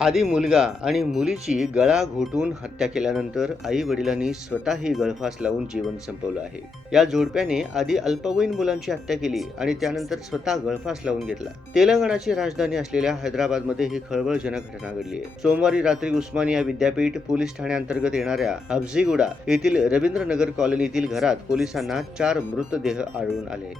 आधी मुलगा आणि मुलीची गळा घोटून हत्या केल्यानंतर आई वडिलांनी स्वतःही गळफास लावून जीवन संपवलं आहे. या जोडप्याने आधी अल्पवयीन मुलांची हत्या केली आणि त्यानंतर स्वतः गळफास लावून घेतला. तेलंगणाची राजधानी असलेल्या हैदराबादमध्ये ही खळबळजनक घटना घडली आहे. सोमवारी रात्री उस्मानिया विद्यापीठ पोलीस ठाण्याअंतर्गत येणाऱ्या हब्झीगुडा येथील रवींद्रनगर कॉलनीतील घरात पोलिसांना चार मृतदेह आढळून आले.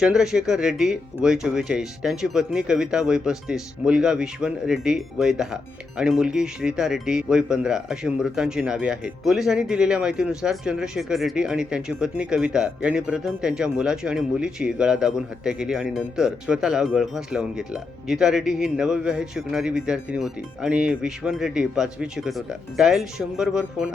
चंद्रशेखर रेड्डी वय चव्वेचाळीस त्यांची पत्नी कविता वय पस्तीस मुलगा विश्वन रेड्डी वय दहा आणि मुलगी श्रीता रेड्डी वय पंधरा अशी मृतांची नावे आहेत. पोलिसांनी दिलेल्या माहितीनुसार चंद्रशेखर रेड्डी आणि त्यांची पत्नी कविता यांनी प्रथम त्यांच्या मुलाची आणि मुलीची गळा दाबून हत्या केली आणि नंतर स्वतःला गळफास लावून घेतला. गीता रेड्डी ही नवविवाहित शिकणारी विद्यार्थिनी होती आणि विश्वन रेड्डी पाचवीत शिकत होता. डायल शंभर वर फोन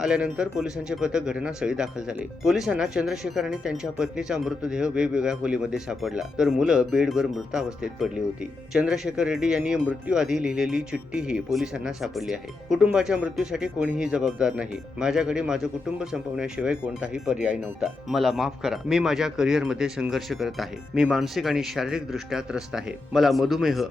आल्यानंतर पोलिसांचे पथक घटनास्थळी दाखल झाले. पोलिसांना चंद्रशेखर आणि त्यांच्या पत्नीचा मृतदेह वेगवेगळ्या खोलीमध्ये सापडला तर मुलं बेडवर मृतावस्थेत पडली होती. चंद्रशेखर रेड्डी यांनी मृत्यूआधी लिहिलेली चिठ्ठीही पोलिसांना सापडली आहे. कुटुंबाच्या मृत्यूसाठी कोणीही जबाबदार नाही. माझ्याकडे माझं कुटुंब संपवण्याशिवाय कोणताही पर्याय नव्हता. मला माफ करा. मी माझ्या करिअरमध्ये संघर्ष करत आहे. मी मानसिक आणि शारीरिक दृष्ट्या त्रस्त आहे. मला मधुमेह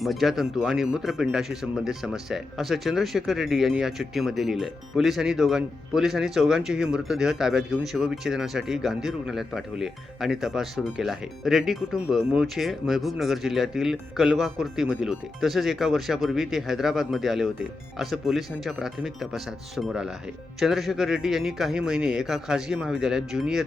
मज्जातंतू आणि मूत्रपिंडाशी संबंधित समस्या आहे असं चंद्रशेखर रेड्डी यांनी या चिठ्ठीमध्ये लिहिलंय. पोलिसांनी दोघां पोलिसांनी चौघांचेही मृतदेह ताब्यात घेऊन शवविच्छेदनासाठी गांधी रुग्णालयात पाठवले आणि तपास सुरू केला आहे. रेड्डी कुटुंब मूळचे महबूबनगर जिल्ह्यातील कलवाकुर्ती मधील होते. तसंच एका वर्षापूर्वी ते हैदराबादमध्ये आले होते. असं पोलिसांच्या प्राथमिक तपासात समोर आलं आहे. चंद्रशेखर रेड्डी यांनी काही महिने एका खासगी महाविद्यालयात ज्युनियर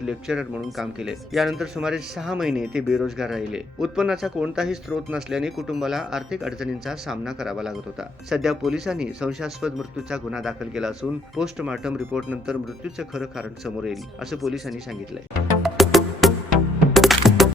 लेक्चरर म्हणून काम केले. यानंतर सुमारे सहा महिने ते बेरोजगार राहिले. उत्पन्नाचा कोणताही स्रोत नसल्याने कुटुंबाला आर्थिक अडचणींचा सामना करावा लागत होता. सध्या पोलिसांनी संशयास्पद मृत्यूचा गुन्हा दाखल केला असून पोस्टमार्टम रिपोर्ट नंतर मृत्यूचं खरं कारण समोर येईल असं पोलिसांनी सांगितलंय.